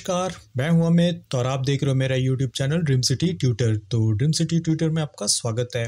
नमस्कार, मैं हूँ अमित और आप देख रहे हो मेरा YouTube channel dream city tutor. तो ड्रीम सिटी ट्यूटर में आपका स्वागत है।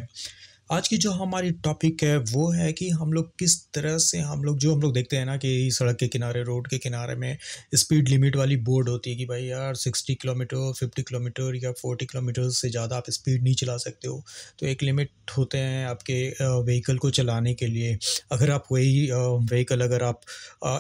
आज की जो हमारी टॉपिक है, वो है कि हम लोग किस तरह से हम लोग, जो हम लोग देखते हैं ना कि सड़क के किनारे, रोड के किनारे में स्पीड लिमिट वाली बोर्ड होती है कि भाई यार सिक्सटी किलोमीटर फिफ्टी किलोमीटर या फोर्टी किलोमीटर से ज़्यादा आप स्पीड नहीं चला सकते हो। तो एक लिमिट होते हैं आपके व्हीकल को चलाने के लिए। अगर आप वही व्हीकल अगर आप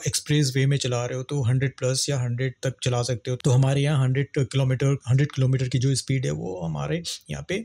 एक्सप्रेस वे में चला रहे हो तो हंड्रेड प्लस या हंड्रेड तक चला सकते हो। तो हमारे यहाँ हंड्रेड किलोमीटर हंड्रेड किलोमीटर की जो स्पीड है वो हमारे यहाँ पे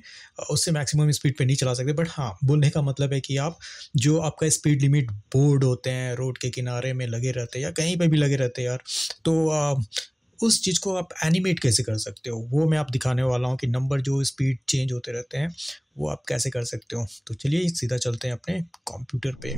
उससे मैक्सिमम स्पीड पे नहीं चला सकते। बट हाँ बोलने का मतलब है कि आप जो आपका स्पीड लिमिट बोर्ड होते हैं रोड के किनारे में लगे रहते हैं या कहीं पे भी लगे रहते हैं यार तो आ, उस चीज़ को आप एनिमेट कैसे कर सकते हो? वो मैं आप दिखाने वाला हूँ कि नंबर जो स्पीड चेंज होते रहते हैं वो आप कैसे कर सकते हो? तो चलिए सीधा चलते हैं अपने कंप्यूटर पे।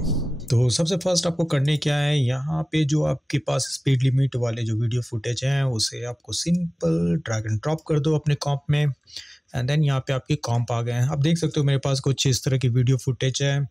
तो सबसे फ़र्स्ट आपको करने क्या है? यहाँ पे जो आपके पास स्पीड लिमिट वाले जो वीडियो फुटेज हैं उसे आपको सिंपल ड्रैग एंड ड्रॉप कर दो अपने कॉम्प में। एंड देन यहाँ पे आपके कॉम्प आ गए हैं। आप देख सकते हो मेरे पास कुछ इस तरह की वीडियो फुटेज है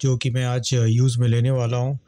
जो कि मैं आज यूज़ में लेने वाला हूँ।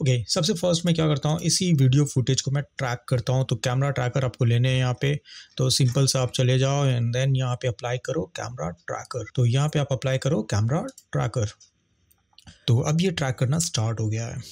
ओके okay, सबसे फ़र्स्ट मैं क्या करता हूँ इसी वीडियो फुटेज को मैं ट्रैक करता हूँ। तो कैमरा ट्रैकर आपको लेने हैं यहाँ पे। तो सिंपल से आप चले जाओ एंड देन यहाँ पे अप्लाई करो कैमरा ट्रैकर तो यहाँ पे आप अप्लाई करो कैमरा ट्रैकर तो अब ये ट्रैक करना स्टार्ट हो गया है।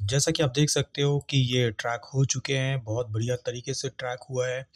जैसा कि आप देख सकते हो कि ये ट्रैक हो चुके हैं। बहुत बढ़िया तरीके से ट्रैक हुआ है।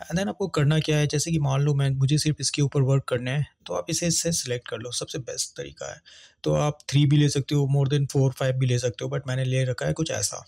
एंड देन आपको करना क्या है? जैसे कि मान लो मैं, मुझे सिर्फ़ इसके ऊपर वर्क करना है तो आप इसे इससे सिलेक्ट कर लो। सबसे बेस्ट तरीका है। तो आप थ्री भी ले सकते हो मोर देन फोर फाइव भी ले सकते हो बट मैंने ले रखा है कुछ ऐसा।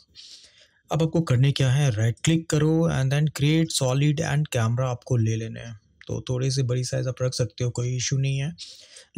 अब आपको करने क्या है? राइट क्लिक करो and then create solid and camera आपको ले लेने हैं। तो थोड़ी सी बड़ी साइज़ आप रख सकते हो, कोई इशू नहीं है।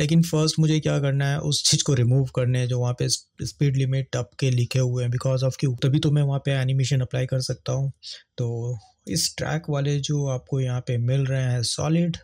लेकिन फ़र्स्ट मुझे क्या करना है? उस चीज़ को रिमूव करने जो वहाँ पे स्पीड लिमिट आपके लिखे हुए हैं। बिकॉज़ ऑफ़ क्यों तभी तो मैं वहाँ पे एनिमेशन अप्लाई कर सकता हूँ। तो इस ट्रैक वाले जो आपको यहाँ पे मिल रहे हैं सॉलिड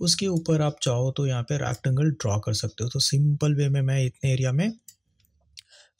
उसके ऊपर आप चाहो तो यहाँ पे रेक्टेंगल ड्रॉ कर सकते हो। तो सिंपल वे में मैं इतने एरिया में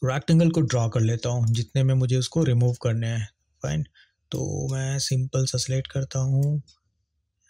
रेक्टेंगल को ड्रॉ कर लेता हूँ, जितने में मुझे उसको रिमूव करने हैं। फाइन तो मैं सिंपल सा सिलेक्ट करता हूँ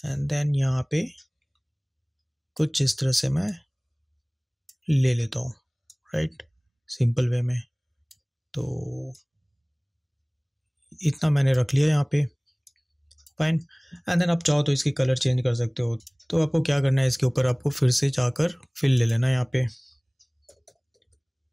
एंड देन यहाँ पे कुछ इस तरह से मैं ले लेता हूँ। राइट सिंपल वे में। तो इतना मैंने रख लिया यहाँ पे। फाइन एंड देन आप चाहो तो इसकी कलर चेंज कर सकते हो। तो आपको क्या करना है, इसके ऊपर आपको फिर से जाकर फिल ले लेना यहाँ पे।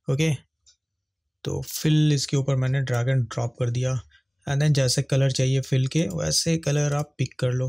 ओके तो फिल इसके ऊपर मैंने ड्रैग एंड ड्रॉप कर दिया। एंड देन जैसे कलर चाहिए फिल के, वैसे कलर आप पिक कर लो।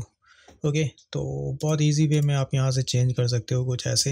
ओके तो बहुत इजी वे में आप यहाँ से चेंज कर सकते हो कुछ ऐसे।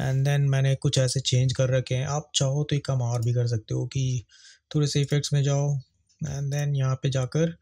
एंड देन मैंने कुछ ऐसे चेंज कर रखे हैं। आप चाहो तो एक काम और भी कर सकते हो कि थोड़े से इफ़ेक्ट्स में जाओ। एंड देन यहाँ पे जाकर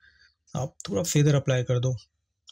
आप थोड़ा फेदर अप्लाई कर दो।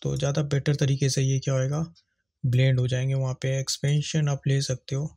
तो ज़्यादा बेटर तरीके से ये क्या होएगा? ब्लेंड हो जाएँगे वहाँ पे। एक्सपेंशन आप ले सकते हो।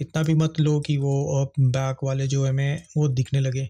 इतना भी मत लो कि वो बैक वाले जो हमें वो दिखने लगे।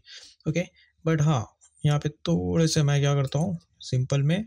ओके बट हाँ यहाँ पे थोड़े से मैं क्या करता हूँ? सिंपल में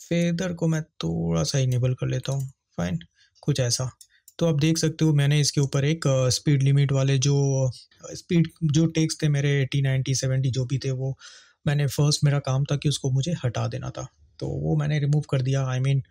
फेदर को मैं थोड़ा सा इनेबल कर लेता हूँ। फाइन कुछ ऐसा। तो आप देख सकते हो मैंने इसके ऊपर एक स्पीड लिमिट वाले जो स्पीड जो टेक्स थे मेरे एटी नाइन्टी सेवेंटी जो भी थे वो मैंने फ़र्स्ट मेरा काम था कि उसको मुझे हटा देना था। तो वो मैंने रिमूव कर दिया। आई I मीन mean,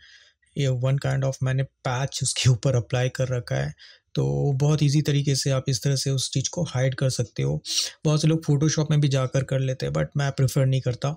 ये वन काइंड ऑफ़ मैंने पैच उसके ऊपर अप्लाई कर रखा है। तो बहुत इजी तरीके से आप इस तरह से उस चीज़ को हाइड कर सकते हो। बहुत से लोग फ़ोटोशॉप में भी जाकर कर लेते हैं बट मैं प्रेफर नहीं करता।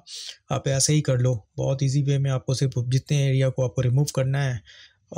आप ऐसे ही कर लो। बहुत इजी वे में आपको सिर्फ़ जितने एरिया को आपको रिमूव करना है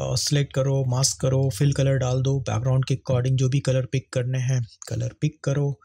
सेलेक्ट करो मास्क करो फिल कलर डाल दो बैकग्राउंड के अकॉर्डिंग जो भी कलर पिक करने हैं कलर पिक करो।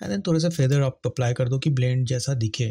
एंड देन थोड़ा सा फेदर आप अप्लाई कर दो कि ब्लेंड जैसा दिखे।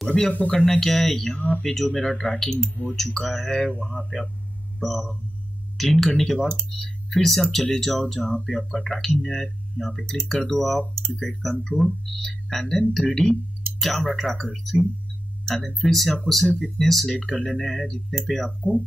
अभी आपको करना क्या है? यहाँ पे जो मेरा ट्रैकिंग हो चुका है, वहाँ पे आप क्लीन करने के बाद फिर से आप चले जाओ जहाँ पे आपका ट्रैकिंग है। यहाँ पे क्लिक कर दो आप effect control and then three D camera tracker see and then फिर से आपको सिर्फ़ इतने सिलेक्ट कर लेने हैं जितने पे आपको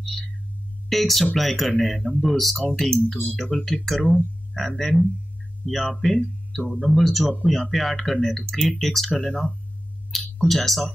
टेक्स्ट अप्लाई करने हैं। नंबर्स काउंटिंग तो डबल क्लिक करो एंड देन यहाँ पे तो नंबर्स जो आपको यहाँ पे ऐड करने हैं तो क्रिएट टेक्स्ट कर लेना। कुछ ऐसा।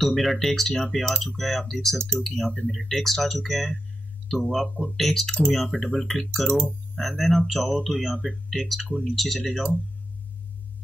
तो मेरा टेक्स्ट यहाँ पे आ चुका है। आप देख सकते हो कि यहाँ पे मेरे टेक्स्ट आ चुके हैं। तो आपको टेक्स्ट को यहाँ पे डबल क्लिक करो एंड देन आप चाहो तो यहाँ पे टेक्स्ट को नीचे चले जाओ।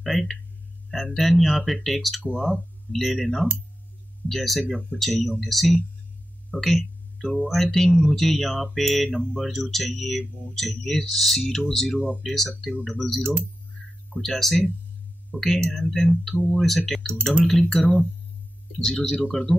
राइट एंड देन यहाँ पे टेक्स्ट को आप ले लेना, जैसे भी आपको चाहिए होंगे। सी ओके तो आई थिंक मुझे यहाँ पे नंबर जो चाहिए, वो चाहिए ज़ीरो ज़ीरो आप ले सकते हो डबल ज़ीरो कुछ ऐसे। ओके एंड देन थोड़े से टेक्स्ट डबल क्लिक करो ज़ीरो ज़ीरो कर दो,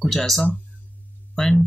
कुछ ऐसा। फाइन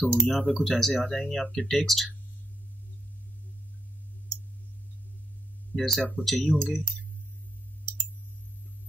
तो यहाँ पे कुछ ऐसे आ जाएँगे आपके टेक्स्ट जैसे आपको चाहिए होंगे,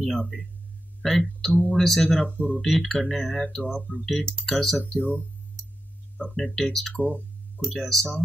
यहाँ पे। राइट थोड़े से अगर आपको रोटेट करने हैं तो आप रोटेट कर सकते हो अपने टेक्स्ट को, कुछ ऐसा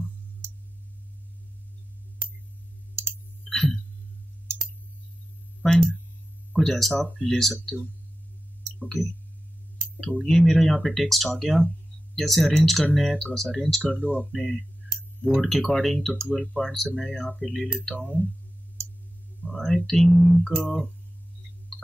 फाइन ऐसा आप ले सकते हो। ओके तो ये मेरा यहाँ पे टेक्स्ट आ गया। जैसे अरेंज करने हैं, थोड़ा सा अरेंज कर लो अपने बोर्ड के अकॉर्डिंग तो 12 पॉइंट से मैं यहाँ पे ले लेता हूँ। आई थिंक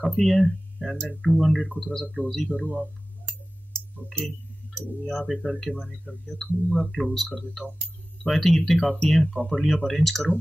काफ़ी है। एंड देन 200 को थोड़ा सा क्लोज ही करो आप। ओके तो यहाँ पे करके मैंने कर दिया। थोड़ा क्लोज कर देता हूँ। तो आई थिंक इतने काफ़ी हैं। प्रॉपरली आप अरेंज करो।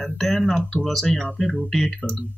एंड देन आप थोड़ा सा यहाँ पे रोटेट कर दो।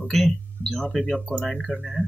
ओके जहाँ पे भी आपको अलाइन करने है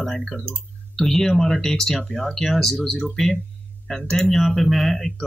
अलाइन कर दो। तो ये हमारा टेक्स्ट यहाँ पे आ गया ज़ीरो ज़ीरो पे। एंड देन यहाँ पे मैं एक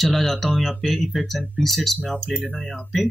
चला जाता हूँ यहाँ पे इफेक्ट्स एंड प्रीसेट्स में आप ले लेना यहाँ पे।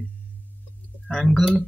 एंगल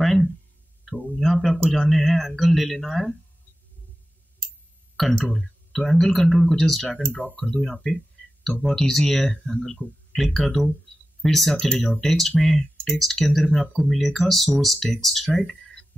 फाइन तो यहाँ पे आपको जाने हैं एंगल ले लेना है। कंट्रोल तो एंगल कंट्रोल को जस्ट ड्रैग एंड ड्रॉप कर दो यहाँ पे। तो बहुत इजी है एंगल को क्लिक कर दो। फिर से आप चले जाओ टेक्स्ट में। टेक्स्ट के अंदर में आपको मिलेगा सोर्स टेक्स्ट राइट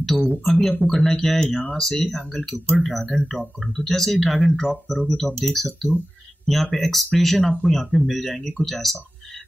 तो अभी आपको करना क्या है? यहाँ से एंगल के ऊपर ड्रैग एंड ड्रॉप करो। तो जैसे ही ड्रैग एंड ड्रॉप करोगे तो आप देख सकते हो, यहाँ पे एक्सप्रेशन आपको यहाँ पे मिल जाएँगे कुछ ऐसा।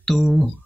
तो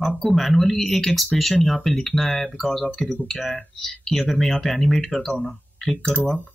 आपको मैनुअली एक एक्सप्रेशन यहाँ पे लिखना है बिकॉज़ आपके देखो क्या है कि अगर मैं यहाँ पे एनिमेट करता हूँ ना क्लिक करो आप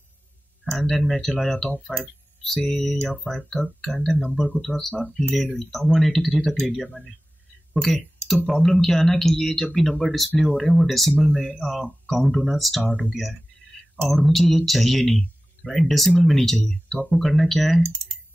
एंड देन मैं चला जाता हूँ फाइव से या फाइव तक एंड देन नंबर को थोड़ा सा ले लो इतना वन एटी थ्री तक ले लिया मैंने। ओके तो प्रॉब्लम क्या है ना कि ये जब भी नंबर डिस्प्ले हो रहे हैं वो डेसिमल में काउंट होना स्टार्ट हो गया है। और मुझे ये चाहिए नहीं राइट डेसिमल में नहीं चाहिए। तो आपको करना क्या है?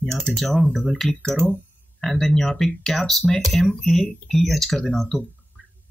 यहाँ पे जाओ डबल क्लिक करो एंड देन यहाँ पे कैप्स में एम ए टी एच कर देना। तो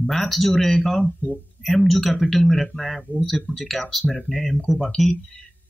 मैथ जो रहेगा वो एम जो कैपिटल में रखना है वो सिर्फ़ मुझे कैप्स में रखने हैं। एम को बाकी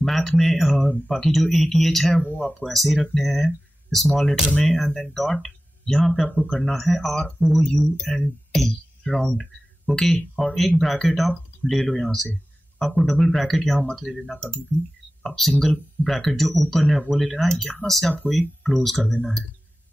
मैथ में आ, बाकी जो ए टी एच है वो आपको ऐसे ही रखने हैं स्मॉल लेटर में एंड देन डॉट यहाँ पे आपको करना है R O U N T round okay और एक ब्रैकेट आप ले लो यहाँ से। आपको डबल ब्रैकेट यहाँ मत ले लेना कभी भी। आप सिंगल ब्रैकेट जो ओपन है वो ले लेना। यहाँ से आपको एक क्लोज कर देना है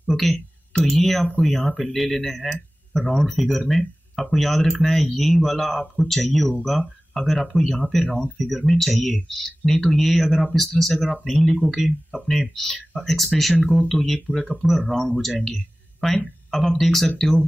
ओके तो ये आपको यहाँ पे ले लेने हैं राउंड फिगर में। आपको याद रखना है, यही वाला आपको चाहिए होगा अगर आपको यहाँ पे राउंड फिगर में चाहिए। नहीं तो ये अगर आप इस तरह से अगर आप नहीं लिखोगे अपने एक्सप्रेशन को तो ये पूरा का पूरा रॉन्ग हो जाएँगे। फाइन अब आप देख सकते हो।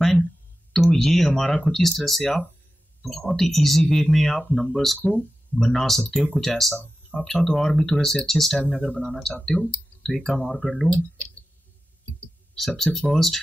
फाइन तो ये हमारा कुछ इस तरह से आप बहुत ही इजी वे में आप नंबर्स को बना सकते हो कुछ ऐसा। आप चाहो तो और भी थोड़े से अच्छे स्टाइल में अगर बनाना चाहते हो तो एक काम और कर लो। सबसे फ़र्स्ट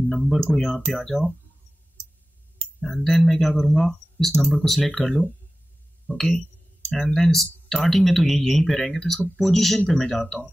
नंबर को यहाँ पे आ जाओ। एंड देन मैं क्या करूँगा? इस नंबर को सिलेक्ट कर लो। ओके एंड देन स्टार्टिंग में तो ये, यहीं पे रहेंगे तो इसको पोजीशन पे मैं जाता हूँ।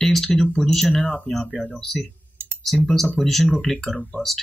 टेक्स्ट के जो पोजीशन है ना, आप यहाँ पे आ जाओ। से सिंपल सा पोजीशन को क्लिक करो first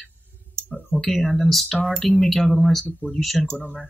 okay and then starting में क्या करूँगा, इसके पोजीशन को ना मैं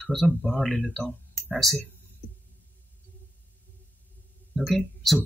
थोड़ा सा बाहर ले लेता हूँ। ऐसे। ओके सो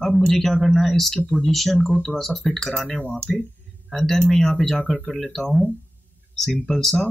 अब मुझे क्या करना है, इसके पोजीशन को थोड़ा सा फिट कराने वहाँ पे। एंड देन मैं यहाँ पे जाकर कर लेता हूँ। सिंपल सा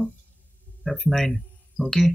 F9 ओके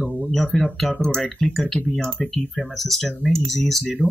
तो या फिर आप क्या करो राइट क्लिक करके भी यहाँ पे की फ्रेम असिस्टेंस में इजी ले लो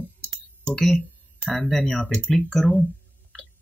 ओके एंड देन यहाँ पे क्लिक करो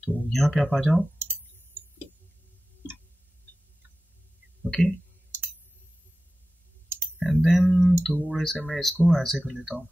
तो यहाँ पे आप आ जाओ ओके एंड देन थोड़े से मैं इसको ऐसे कर लेता हूँ,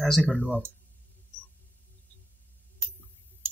ऐसे कर लो आप।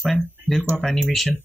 फाइन देखो आप एनिमेशन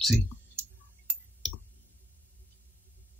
सी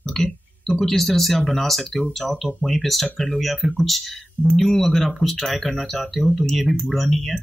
ओके तो कुछ इस तरह से आप बना सकते हो। चाहो तो आप वहीं पे स्टक कर लो या फिर कुछ न्यू अगर आप कुछ ट्राई करना चाहते हो तो ये भी बुरा नहीं है।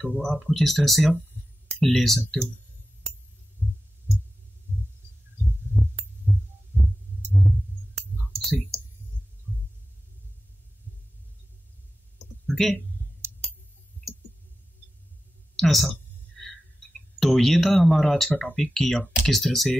तो आप कुछ इस तरह से आप ले सकते हो। ओके ऐसा। तो ये था हमारा आज का टॉपिक कि आप किस तरह से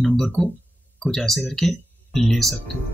नंबर को कुछ ऐसे करके ले सकते हो।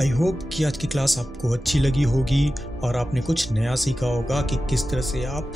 आई होप कि आज की क्लास आपको अच्छी लगी होगी और आपने कुछ नया सीखा होगा कि किस तरह से आप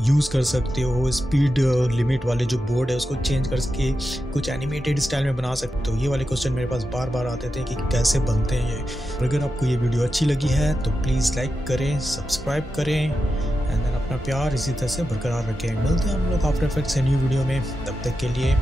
यूज़ कर सकते हो स्पीड लिमिट वाले जो बोर्ड है उसको चेंज करके कुछ एनिमेटेड स्टाइल में बना सकते हो। ये वाले क्वेश्चन मेरे पास बार बार आते थे कि कैसे बनते हैं ये। अगर आपको ये वीडियो अच्छी लगी है तो प्लीज़ लाइक करें सब्सक्राइब करें एंड देन अपना प्यार इसी तरह से बरकरार रखें। मिलते हैं हम लोग आफ्टर इफेक्ट्स न्यू वीडियो में। तब तक के लिए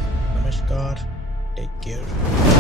नमस्कार टेक केयर